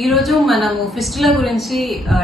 ఈ రోజు మనము ఫిస్టుల గురించి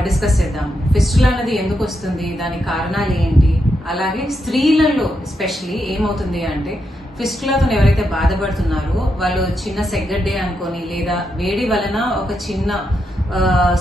డిస్కస్ చేద్దాం. ఫిస్టుల అనేది ఎందుకు వస్తుంది? దాని కారణాలు ఏంటి? అలాగే స్త్రీలలో ఎస్పెషలీ ఏమవుతుంది అంటే ఫిస్టులతో ఎవరైతే బాధపడుతున్నారో వాళ్ళు చిన్న సెగ్గడ్డే అనుకొని లేదా వేడి వలన ఒక చిన్న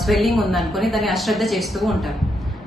స్వెల్లింగ్ ఉందనుకొని దాన్ని అశ్రద్ధ చేస్తూ ఉంటారు.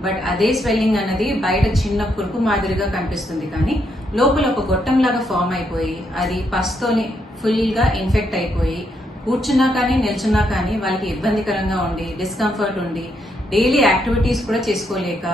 బట్ అదే స్వెల్లింగ్ అనేది బయట చిన్న కురుపు మాదిరిగా కనిపిస్తుంది. కానీ లోపల ఒక గొట్టం లాగా ఫామ్ అయిపోయి అది పస్తోని ఫుల్గా ఇన్ఫెక్ట్ అయిపోయి కూర్చున్నా కానీ నిల్చున్నా కానీ వాళ్ళకి ఇబ్బందికరంగా ఉండి డిస్కంఫర్ట్ ఉండి డైలీ యాక్టివిటీస్ కూడా చేసుకోలేక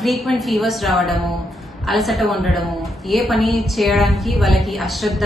ఫ్రీక్వెంట్ ఫీవర్స్ రావడము అలసట ఉండడము ఏ పని చేయడానికి వాళ్ళకి అశ్రద్ధ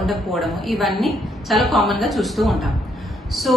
ఉండకపోవడము ఇవన్నీ చాలా కామన్గా చూస్తూ ఉంటాం. సో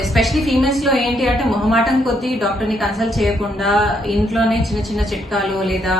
ఎస్పెషలీ ఫీమేల్స్లో ఏంటి అంటే మొహమాటం కొద్దీ డాక్టర్ని కన్సల్ట్ చేయకుండా ఇంట్లోనే చిన్న చిన్న చిట్కాలు లేదా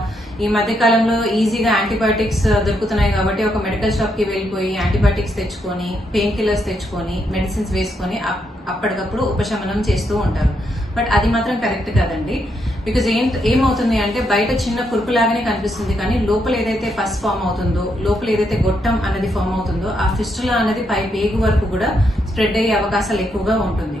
ఈ మధ్య కాలంలో ఈజీగా యాంటీబయాటిక్స్ దొరుకుతున్నాయి కాబట్టి ఒక మెడికల్ షాప్కి వెళ్ళిపోయి యాంటీబయాటిక్స్ తెచ్చుకొని పెయిన్ కిల్లర్స్ తెచ్చుకొని మెడిసిన్స్ వేసుకొని అప్- అప్పటికప్పుడు ఉపశమనం చేస్తూ ఉంటారు. బట్ అది మాత్రం కరెక్ట్ కాదండి. బికాజ్ ఏం ఏమవుతుంది అంటే బయట చిన్న కురుపులాగానే కనిపిస్తుంది కానీ లోపల ఏదైతే పస్ ఫామ్ అవుతుందో లోపల ఏదైతే గొట్టం అనేది ఫామ్ అవుతుందో ఆ ఫిస్టులా అనేది పై పేగు వరకు కూడా స్ప్రెడ్ అయ్యే అవకాశాలు ఎక్కువగా ఉంటుంది.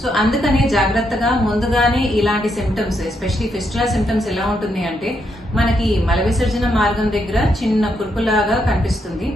సో అందుకనే జాగ్రత్తగా ముందుగానే ఇలాంటి సిమ్టమ్స్ ఎస్పెషలీ ఫిస్టులా సిమ్టమ్స్ ఎలా ఉంటుంది అంటే మనకి మల విసర్జన మార్గం దగ్గర చిన్న కురుపులాగా కనిపిస్తుంది.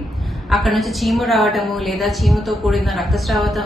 అక్కడ నుంచి చీము రావటము లేదా చీముతో కూడిన రక్తస్రావతం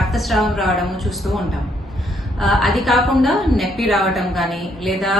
రక్తస్రావం రావడము చూస్తూ ఉంటాం. అది కాకుండా నొప్పి రావడం కానీ లేదా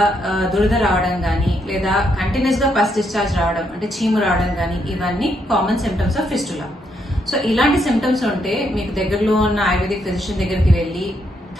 దురద రావడం కానీ లేదా కంటిన్యూస్గా పస్ డిశ్చార్జ్ రావడం అంటే చీము రావడం కానీ ఇవన్నీ common symptoms of fistula so ఇలాంటి సిమ్టమ్స్ ఉంటే మీకు దగ్గరలో ఉన్న ఆయుర్వేదిక్ ఫిజిషియన్ దగ్గరికి వెళ్ళి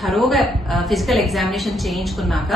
థరోగా ఫిజికల్ ఎగ్జామినేషన్ చేయించుకున్నాక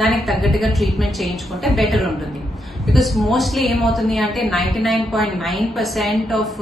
దానికి తగ్గట్టుగా ట్రీట్మెంట్ చేయించుకుంటే బెటర్ ఉంటుంది. బికాస్ మోస్ట్లీ ఏమవుతుంది అంటే ninety nine point nine percent of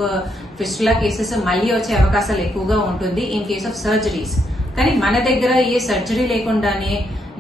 fistula cases మళ్ళీ వచ్చే అవకాశాలు ఎక్కువగా ఉంటుంది ఇన్ కేస్ ఆఫ్ సర్జరీస్ కానీ మన దగ్గర ఏ సర్జరీ లేకుండానే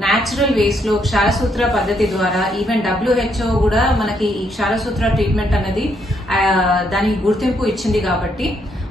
న్యాచురల్ వేస్లో క్షారసూత్ర పద్ధతి ద్వారా ఈవెన్ డబ్ల్యూహెచ్ఓ కూడా మనకి ఈ క్షారసూత్ర ట్రీట్మెంట్ అనేది దానికి గుర్తింపు ఇచ్చింది కాబట్టి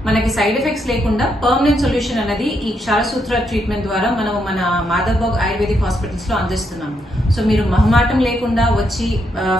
మనకి సైడ్ ఎఫెక్ట్స్ లేకుండా పర్మనెంట్ సొల్యూషన్ అనేది ఈ క్షారసూత్ర ట్రీట్మెంట్ ద్వారా మనం మన మాధవ్బాగ్ ఆయుర్వేదిక్ హాస్పిటల్స్లో అందిస్తున్నాం సో మీరు మహమాటం లేకుండా వచ్చి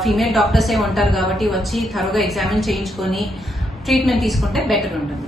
ఫీమేల్ డాక్టర్సే ఉంటారు కాబట్టి వచ్చి త్వరగా ఎగ్జామిన్ చేయించుకొని ట్రీట్మెంట్ తీసుకుంటే బెటర్ ఉంటుంది.